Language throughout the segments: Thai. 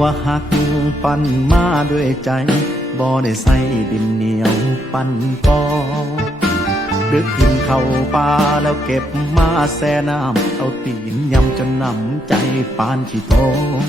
ว่าหักปันมาด้วยใจบ่ได้ใส่ดินเหนียวปันปอดึกกินเข้าป่าแล้วเก็บมาแซ่น้ำเอาตีนยำจนน้ำใจปานขี้โตง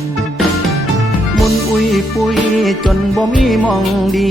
มุนอุ้ยปุยจนบ่มีมองดี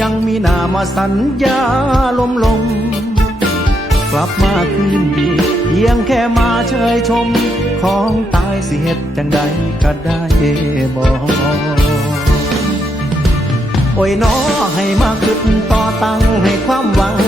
ยังมีหน้ามาสัญญาลมลงกลับมาคืนดี พียงแค่มาเชยชม ของตายสิเหตุจังใดก็ได้บอกโอ้ยน้อให้มาขึ้นต่อตั้งให้ความหวัง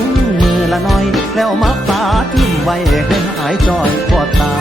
มือละน้อย แล้วมาปาทิ้งไว้ให้หายจอยปวดตา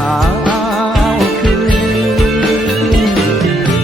วคืน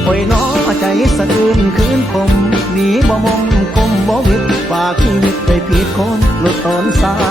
โอ้ยน้อใจสะอื้นคืนคมหนีบ่มมคมบ่วิดฝากชีวิตไปผิดคนหลุดตนซาเจ้า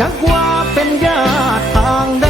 จักว่าเป็นญาติทางใด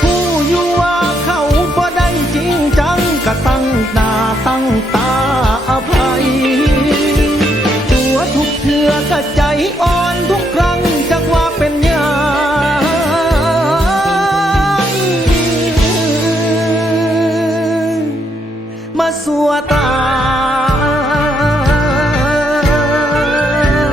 ผู้อยู่ว่าเขาบ่ได้จริงจังก็ตั้งหน้าตั้งตา